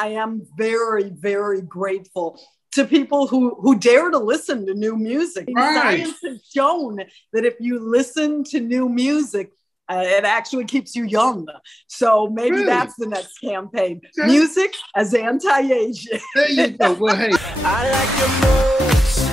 I am very, very grateful to people who who dare to listen to new music. Right. Science has shown that if you listen to new music, uh, it actually keeps you young. So maybe Really? that's the next campaign. Yeah. Music as anti-aging. There you go. Well, hey, I like your moves.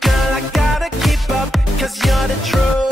Girl, I gotta keep up, cause you're the truth.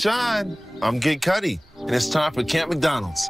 Shine. I'm Kid Cudi, and it's time for Camp McDonald's.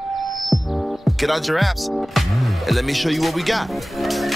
Get out your apps and let me show you what we got.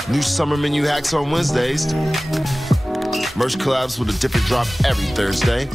New summer menu hacks on Wednesdays. Merch collabs with a different drop every Thursday.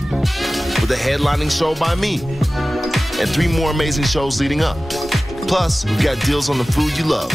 With a headlining show by me. And three more amazing shows leading up. Plus, we've got deals on the food you love.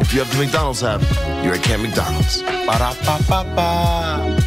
If you have the McDonald's app, you're at Camp McDonald's. Ba-da-ba-ba-ba.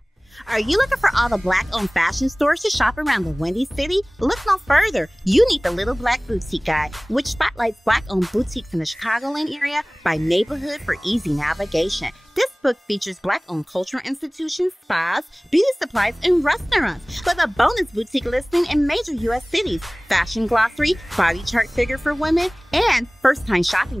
Are you looking for all the black owned fashion stores to shop around the Windy City? Look no further. You need the Little Black Boutique Guide, which spotlights black owned boutiques in the Chicagoland area by neighborhood for easy navigation. This book features black owned cultural institutions, spas, beauty supplies, and restaurants, with a bonus boutique listing in major U.S. cities, fashion glossary, body chart figure for women, and first time shopping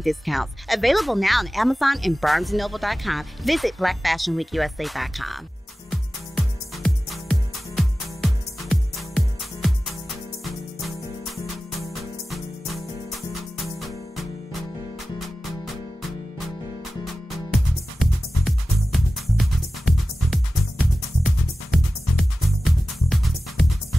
discounts. Available now on Amazon and BarnesandNoble.com. Visit BlackFashionWeekUSA.com.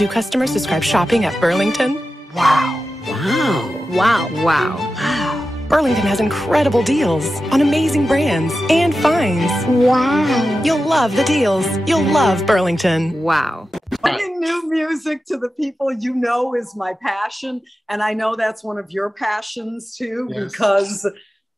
do customers describe shopping at Burlington? Wow. Wow. Wow. Wow. Wow. Burlington has incredible deals on amazing brands and finds. Wow. You'll love the deals. You'll love Burlington. Wow. Bringing new music to the people you know is my passion. And I know that's one of your passions too, Yes. because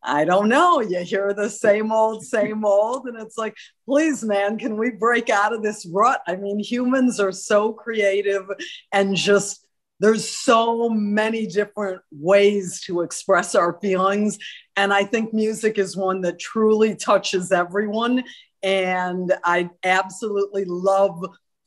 I don't know, you hear the same old, same old. And it's like, please, man, can we break out of this rut? I mean, humans are so creative and just there's so many different ways to express our feelings. And I think music is one that truly touches everyone. And I absolutely love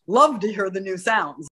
love to hear the new sounds.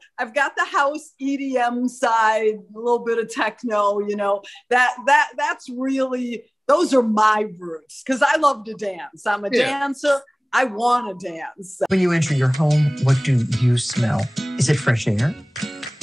Know, I've got the house EDM side, a little bit of techno, you know, that that that's really those are my roots because I love to dance. I'm a Yeah. dancer. I want to dance. When you enter your home, what do you smell? Is it fresh air?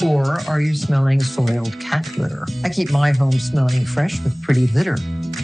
Or are you smelling soiled cat litter? I keep my home smelling fresh with pretty litter.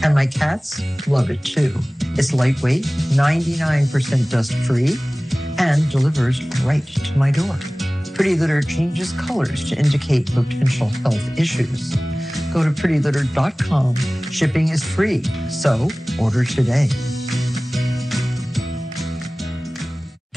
And my cats love it too. It's lightweight, 99% dust free, and delivers right to my door. Pretty Litter changes colors to indicate potential health issues. Go to prettylitter.com. Shipping is free, so order today.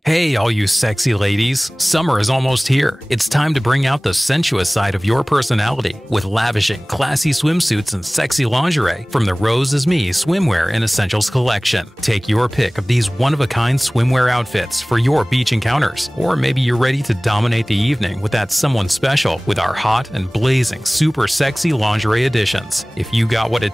Hey, all you sexy ladies. Summer is almost here. It's time to bring out the sensuous side of your personality with lavishing, classy swimsuits and sexy lingerie from the Rose Is Me Swimwear and Essentials collection. Take your pick of these one of a kind swimwear outfits for your beach encounters. Or maybe you're ready to dominate the evening with that someone special with our hot and blazing, super sexy lingerie editions. If you got what it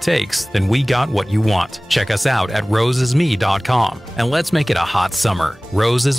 takes, then we got what you want. Check us out at rosesme.com and let's make it a hot summer.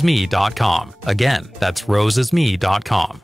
Rosesme.com. Again, that's rosesme.com.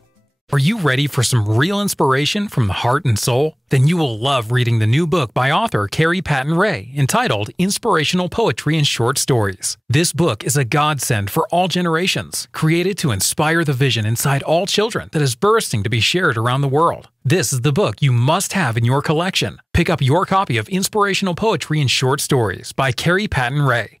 Are you ready for some real inspiration from the heart and soul? Then you will love reading the new book by author Carrie Patton Ray entitled Inspirational Poetry and Short Stories. This book is a godsend for all generations, created to inspire the vision inside all children that is bursting to be shared around the world. This is the book you must have in your collection. Pick up your copy of Inspirational Poetry and Short Stories by Carrie Patton Ray,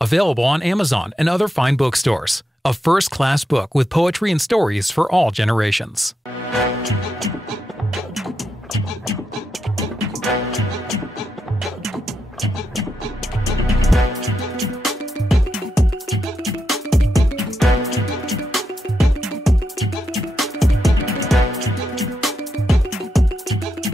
available on Amazon and other fine bookstores. A first class book with poetry and stories for all generations.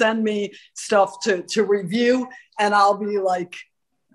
Send me stuff to, to review, and I'll be like,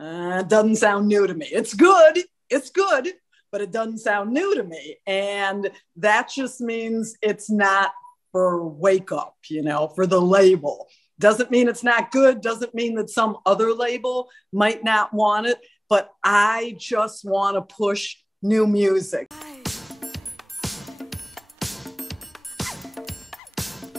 uh, it doesn't sound new to me. It's good, it's good, but it doesn't sound new to me. And that just means it's not for wake up, you know, for the label. Doesn't mean it's not good, doesn't mean that some other label might not want it, but I just want to push new music.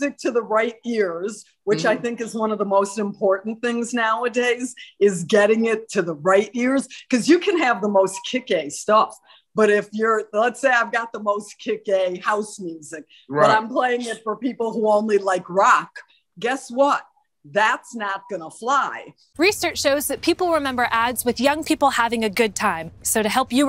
Music to the right ears, which I Mhm. think is one of the most important things nowadays, is getting it to the right ears. Because you can have the most kick-a stuff. But if you're, let's say I've got the most kick-a house music, but I'm playing it for people who only like rock, guess what? That's not gonna fly. Research shows that people remember ads with young people having a good time. So, to help you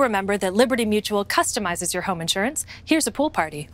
remember that Liberty Mutual customizes your home insurance, here's a pool party.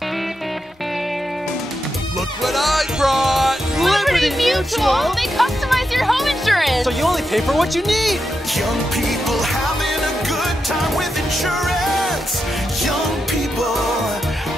Look what I brought! Liberty Mutual, they customize your home insurance. So you only pay for what you need. Young people having a good time with insurance. Young people,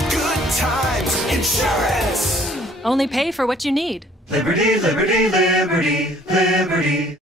good times, insurance. Only pay for what you need. Liberty, liberty, liberty, liberty.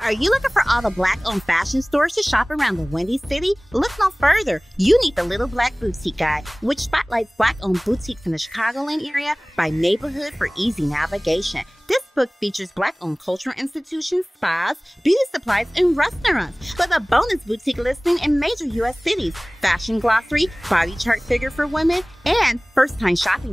Are you looking for all the black owned fashion stores to shop around the Windy City? Look no further. You need the Little Black Boutique Guide, which spotlights black owned boutiques in the Chicagoland area by neighborhood for easy navigation. This book features black owned cultural institutions, spas, beauty supplies, and restaurants, with a bonus boutique listing in major U.S. cities, fashion glossary, body chart figure for women, and first time shopping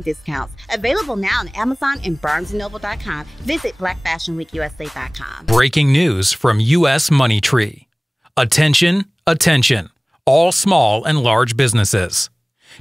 discounts. Available now on Amazon and BarnesandNoble.com. Visit BlackFashionWeekUSA.com. Breaking news from U.S. Money Tree. Attention, attention, all small and large businesses.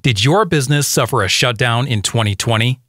Did your business suffer a shutdown in 2020?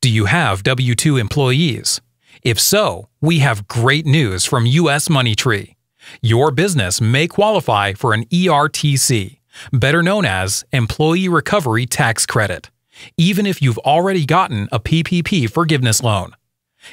Do you have W 2 employees? If so, we have great news from U.S. Money Tree. Your business may qualify for an ERTC, better known as Employee Recovery Tax Credit, even if you've already gotten a PPP forgiveness loan.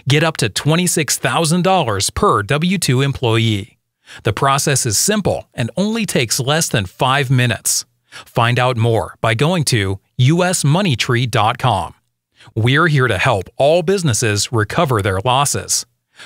Get up to $26,000 per W 2 employee. The process is simple and only takes less than five minutes. Find out more by going to usmoneytree.com. We're here to help all businesses recover their losses.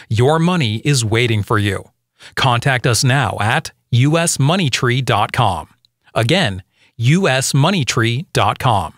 Your money is waiting for you. Contact us now at usmoneytree.com. Again, usmoneytree.com.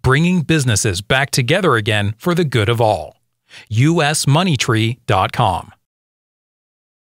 Bringing businesses back together again for the good of all. usmoneytree.com.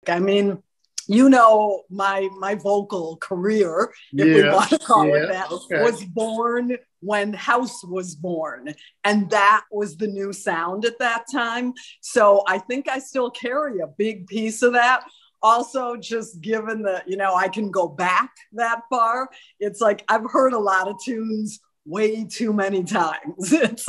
I mean, you know, my my vocal career, if we want to call yeah, it that, okay. was born when House was born, and that was the new sound at that time. So I think I still carry a big piece of that. Also, just given that you know I can go back that far, it's like I've heard a lot of tunes way too many times. It's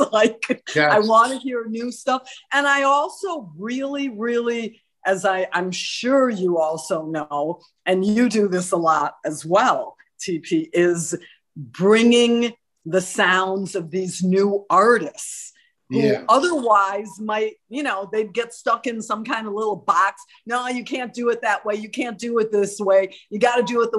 like I want to hear new stuff. And I also really, really, as I, I'm sure you also know, and you do this a lot as well, TP, is bringing the sounds of these new artists who Yeah. otherwise might, you know, they'd get stuck in some kind of little box. No, you can't do it that way. You can't do it this way. You got to do it the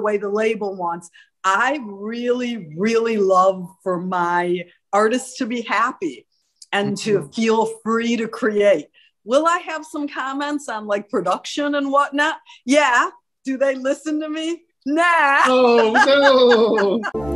way the label wants. I really, really love for my artists to be happy and to mm-hmm. feel free to create. Will I have some comments on like production and whatnot? Yeah. Do they listen to me? Nah. Oh, no.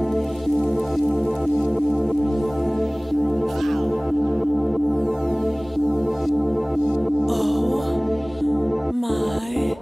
my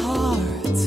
heart.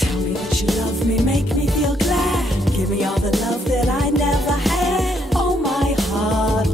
Tell me that you love me, make me feel glad. Give me all the love that I never had. Oh, my heart,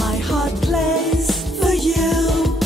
my heart plays for you.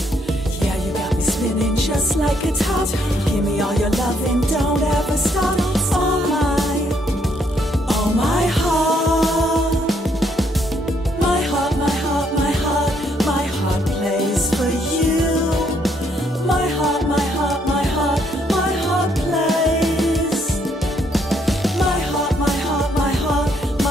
Yeah, you got me spinning just like a top. Give me all your love and don't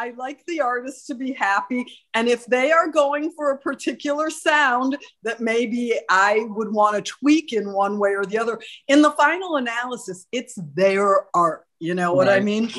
I like the artists to be happy. And if they are going for a particular sound that maybe I would want to tweak in one way or the other, in the final analysis, it's their art. You know what I mean?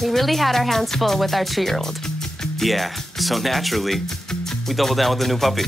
We really had our hands full with our two year old. Yeah, so naturally, we doubled down with the new puppy.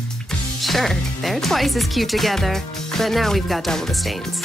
Sure, they're twice as cute together, but now we've got double the stains.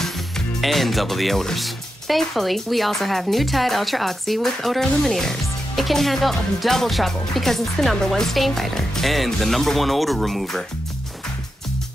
And double the odors. Thankfully, we also have new Tide Ultra Oxy with odor eliminators. It can handle double trouble because it's the number one stain fighter. And the number one odor remover.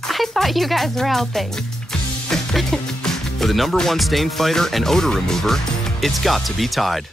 I thought you guys were helping. For the number one stain fighter and odor remover, it's got to be Tide.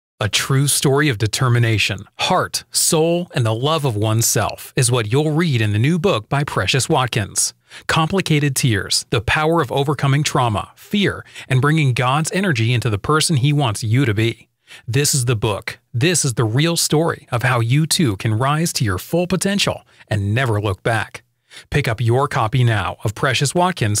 A true story of determination, heart, soul, and the love of oneself is what you'll read in the new book by Precious Watkins. Complicated Tears The Power of Overcoming Trauma, Fear, and Bringing God's Energy into the Person He Wants You to Be. This is the book. This is the real story of how you too can rise to your full potential and never look back. Pick up your copy now of Precious Watkins'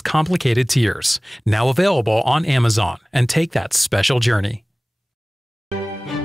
Complicated Tears, now available on Amazon, and take that special journey.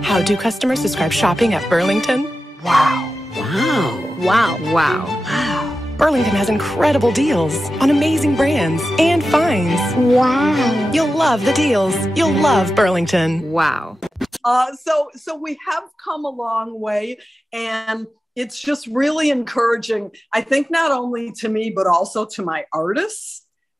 How do customers describe shopping at Burlington? Wow. Wow. Wow. Wow. Wow. Burlington has incredible deals on amazing brands and finds. Wow. You'll love the deals. You'll love Burlington. Wow. Uh, so so we have come a long way and it's just really encouraging i think not only to me but also to my artists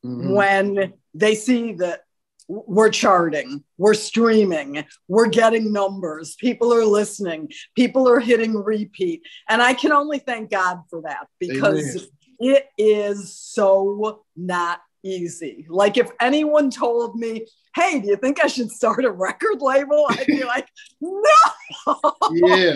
Mhm. when they see that we're charting we're streaming we're getting numbers people are listening people are hitting repeat and i can only thank god for that because Amen. it is so not easy like if anyone told me hey do you think i should start a record label i'd be like no Yeah.